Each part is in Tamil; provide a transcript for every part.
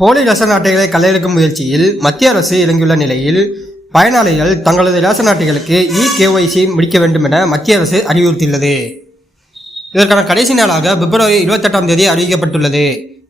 போலி ரேஷன் அட்டைகளை கலையெடுக்கும் முயற்சியில் மத்திய அரசு இறங்கியுள்ள நிலையில் பயனாளிகள் தங்களது ரேஷன் அட்டைகளுக்கு இ கேஒய்சி முடிக்க வேண்டும் என மத்திய அரசு அறிவுறுத்தியுள்ளது. இதற்கான கடைசி நாளாக பிப்ரவரி இருபத்தெட்டாம் தேதி அறிவிக்கப்பட்டுள்ளது.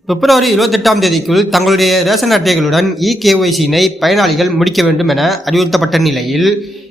பிப்ரவரி இருபத்தெட்டாம் தேதிக்குள் தங்களுடைய ரேஷன் அட்டைகளுடன் இ கேஒய்சியினை பயனாளிகள் முடிக்க வேண்டும் என அறிவுறுத்தப்பட்ட நிலையில்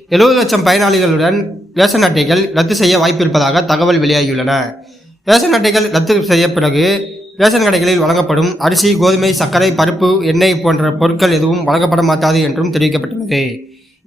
எழுபது லட்சம் பயனாளிகளுடன் ரேஷன் அட்டைகள் ரத்து செய்ய வாய்ப்பிருப்பதாக தகவல் வெளியாகியுள்ளன. ரேஷன் அட்டைகள் ரத்து செய்ய பிறகு ரேஷன் கடைகளில் வழங்கப்படும் அரிசி கோதுமை சர்க்கரை பருப்பு எண்ணெய் போன்ற பொருட்கள் எதுவும் வழங்கப்பட மாட்டாது என்றும் தெரிவிக்கப்பட்டுள்ளது.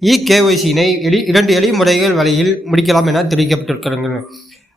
இ கேஒய்சியினை எளி இரண்டு எளிய முறைகள் வழியில் முடிக்கலாம் என தெரிவிக்கப்பட்டிருக்கிறார்கள்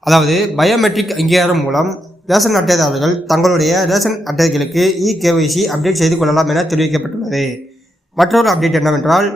அதாவது பயோமெட்ரிக் அங்கீகாரம் மூலம் ரேஷன் அட்டைதாரர்கள் தங்களுடைய ரேஷன் அட்டைகளுக்கு இ கேஒய்சி அப்டேட் செய்து கொள்ளலாம் என தெரிவிக்கப்பட்டுள்ளது. மற்றொரு அப்டேட் என்னவென்றால்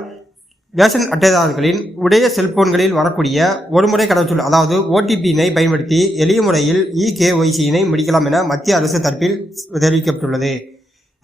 ரேஷன் அட்டைதாரர்களின் உடைய செல்போன்களில் வரக்கூடிய ஒருமுறை கடவுச்சொல் அதாவது ஓடிபியினை பயன்படுத்தி எளிய முறையில் இகேஒய்சியினை முடிக்கலாம் என மத்திய அரசு தரப்பில் தெரிவிக்கப்பட்டுள்ளது.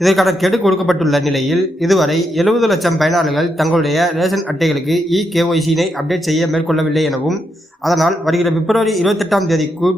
இதற்கான கெடு கொடுக்கப்பட்டுள்ள நிலையில் இதுவரை எழுபது லட்சம் பயனாளர்கள் தங்களுடைய ரேஷன் அட்டைகளுக்கு இ கேஒய்சியினை அப்டேட் செய்ய மேற்கொள்ளவில்லை எனவும் அதனால் வருகிற பிப்ரவரி இருபத்தெட்டாம் தேதிக்கு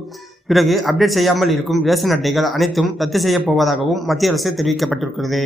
பிறகு அப்டேட் செய்யாமல் இருக்கும் ரேஷன் அட்டைகள் அனைத்தும் ரத்து செய்யப் போவதாகவும் மத்திய அரசு தெரிவிக்கப்பட்டிருக்கிறது.